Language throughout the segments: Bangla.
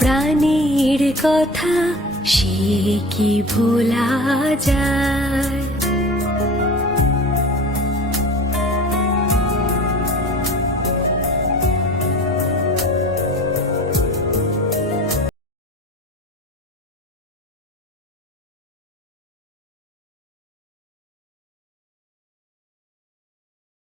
প্রাণীর কথা সে কি ভোলা যায়?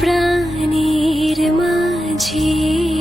প্রাণের মাঝে।